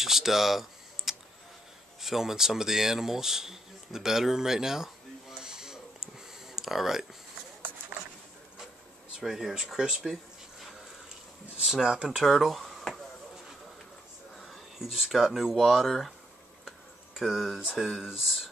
just uh, filming some of the animals in the bedroom right now. Alright. This right here is Crispy. Snapping turtle. He just got new water because his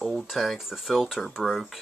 old tank, the filter, broke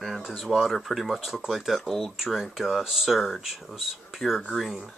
and his water pretty much looked like that old drink uh, Surge. It was pure green.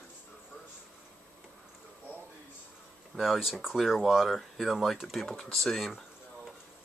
Now he's in clear water. He doesn't like that people can see him.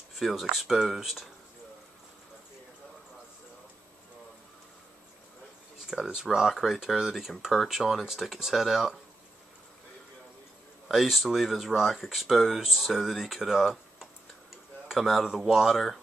Feels exposed. He's got his rock right there that he can perch on and stick his head out. I used to leave his rock exposed so that he could uh, come out of the water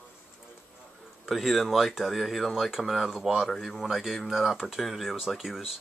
but he didn't like that. He, he didn't like coming out of the water. Even when I gave him that opportunity, it was like he was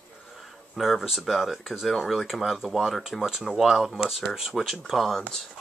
nervous about it because they don't really come out of the water too much in the wild unless they're switching ponds.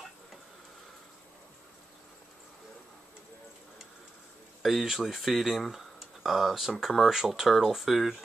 I usually feed him uh, some commercial turtle food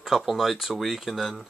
a couple nights a week and then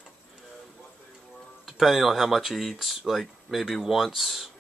depending on how much he eats like maybe once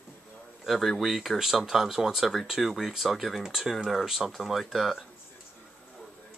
every week or sometimes once every two weeks I'll give him tuna or something like that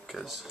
because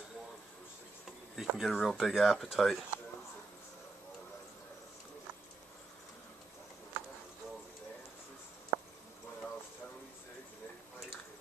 he can get a real big appetite.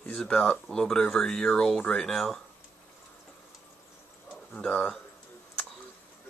He's about a little bit over a year old right now and uh,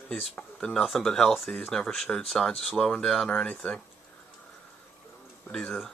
he's been nothing but healthy. He's never showed signs of slowing down or anything. But he's a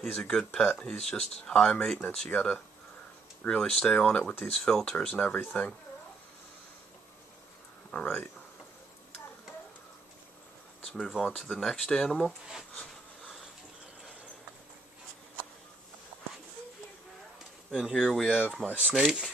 he's a good pet. He's just high maintenance. You gotta really stay on it with these filters and everything. Alright. Let's move on to the next animal. And here we have my snake.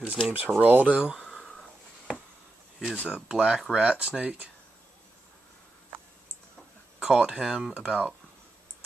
His name's Geraldo. He is a black rat snake. Caught him about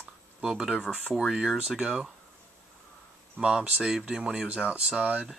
a little bit over four years ago. Mom saved him when he was outside.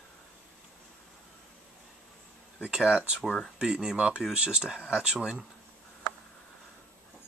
The cats were beating him up. He was just a hatchling.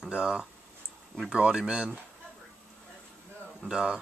And uh, we brought him in. And uh,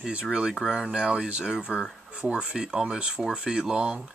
he's really grown now. He's over four feet, almost four feet long.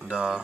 And uh,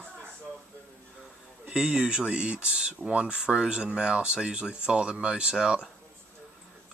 he usually eats one frozen mouse. I usually thaw the mice out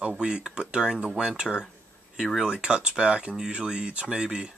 a week, but during the winter he really cuts back and usually eats maybe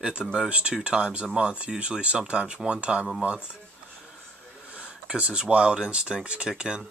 at the most two times a month, usually sometimes one time a month because his wild instincts kick in.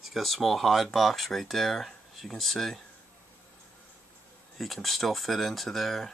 He's got a small hide box right there, as you can see. He can still fit into there.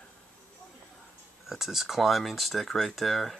That's his climbing stick right there.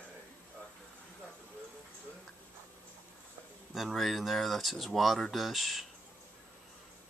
Then right in there, that's his water dish.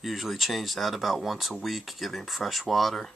Usually change that about once a week, give him fresh water.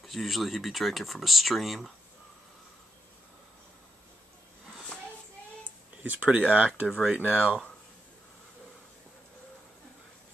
Because usually he'd be drinking from a stream. He's pretty active right now.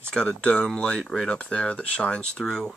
He's got a dome light right up there that shines through.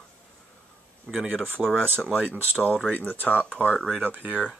I'm going to get a fluorescent light installed right in the top part right up here.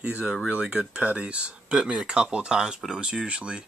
He's a really good pet. He's bit me a couple of times, but it was usually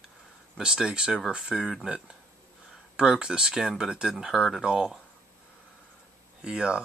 mistakes over food, and it broke the skin, but it didn't hurt at all. He uh,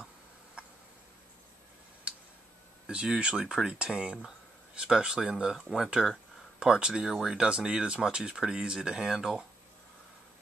is usually pretty tame, especially in the winter parts of the year where he doesn't eat as much. He's pretty easy to handle.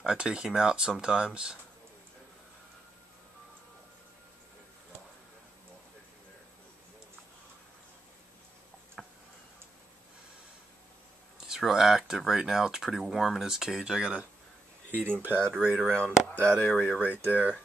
I take him out sometimes. He's real active right now. It's pretty warm in his cage. I got a heating pad right around that area right there.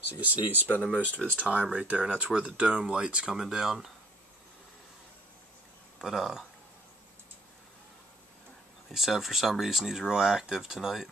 So you can see he's spending most of his time right there, and that's where the dome light's coming down. But, uh, he said for some reason he's real active tonight.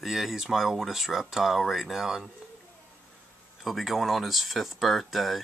But yeah, he's my oldest reptile right now, and He'll be going on his fifth birthday.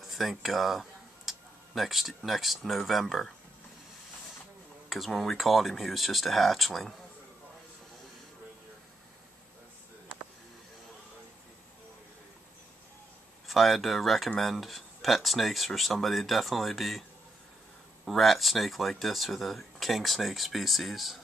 I think uh, next next November. because when we caught him he was just a hatchling. If I had to recommend pet snakes for somebody, it'd definitely be rat snake like this or the king snake species.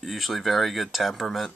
Usually very good temperament,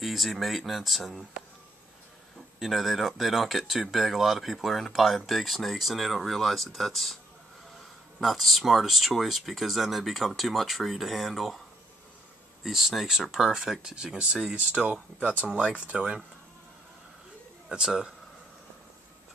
easy maintenance, and you know they don't they don't get too big. A lot of people are into buying big snakes and they don't realize that that's not the smartest choice because then they become too much for you to handle. These snakes are perfect. As you can see, he's still got some length to him. It's a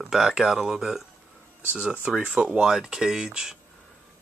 back out a little bit. This is a three foot wide cage.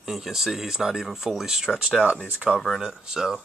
And you can see he's not even fully stretched out and he's covering it. So